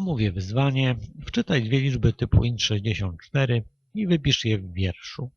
Omówię wyzwanie. Wczytaj dwie liczby typu int64 i wypisz je w wierszu.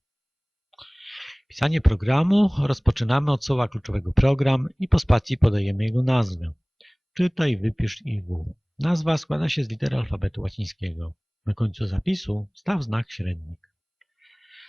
Pisanie programu rozpoczynamy od słowa kluczowego program i po spacji podajemy jego nazwę. Czytaj, wypisz IW. Nazwa składa się z liter alfabetu łacińskiego. Na końcu zapisu staw znak średnik.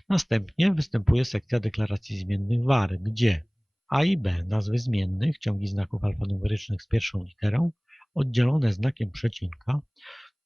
Następnie występuje sekcja deklaracji zmiennych var, gdzie a i b nazwy zmiennych, ciągi znaków alfanumerycznych z pierwszą literą, oddzielone znakiem przecinka,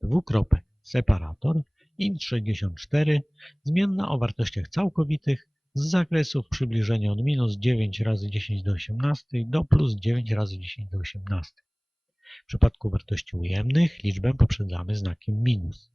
dwukropek, separator, int64, zmienna o wartościach całkowitych z zakresów przybliżenia od minus 9 razy 10 do 18 do plus 9 razy 10 do 18. W przypadku wartości ujemnych liczbę poprzedzamy znakiem minus.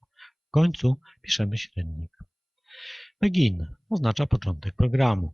W końcu piszemy średnik. Begin oznacza początek programu.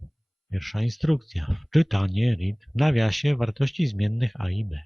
Pierwsza instrukcja. Wczytanie read w nawiasie wartości zmiennych a i b.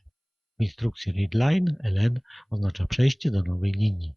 Instrukcji readline ln oznacza przejście do nowej linii.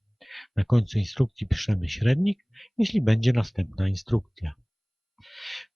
Na końcu instrukcji piszemy średnik, jeśli będzie następna instrukcja.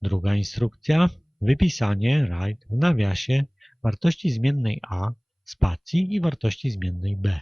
Druga instrukcja. Wypisanie write w nawiasie wartości zmiennej a, spacji i wartości zmiennej b.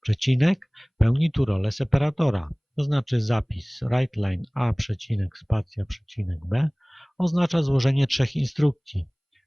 Przecinek pełni tu rolę separatora, to znaczy zapis writeline a przecinek spacja przecinek b oznacza złożenie trzech instrukcji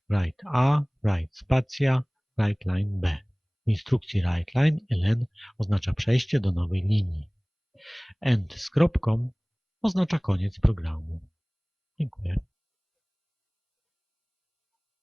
write a, write spacja, writeline b. W instrukcji writeline ln oznacza przejście do nowej linii. End z kropką oznacza koniec programu. Dziękuję.